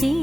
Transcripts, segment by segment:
வருகின்றதே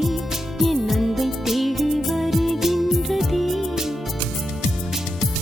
என் அன்பை தேடி வருகின்றதே.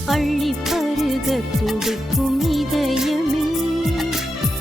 அள்ளி பருக துடிக்கும் இதயமே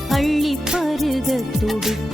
அள்ளி பருக துடிக்கும்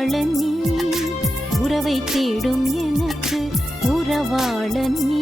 உறவாள நீ உறவை தேடும் எனக்கு உறவாள நீ.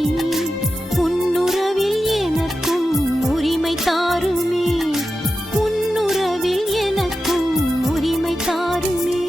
உன்னுறவில் எனக்கும் உரிமை தாருமே உன்னுறவில் எனக்கும் உரிமை தாருமே.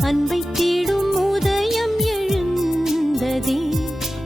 அன்பை தேடும் உதயம் எழுந்ததே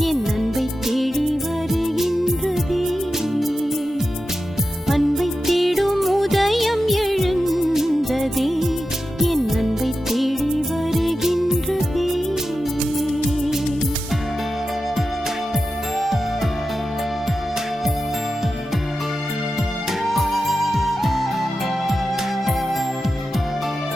என்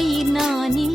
ಕೈ ನಾನಿ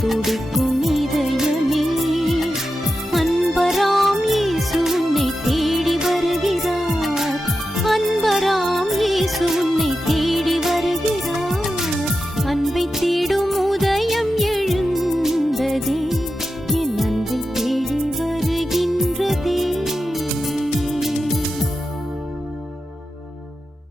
துடிக்கும்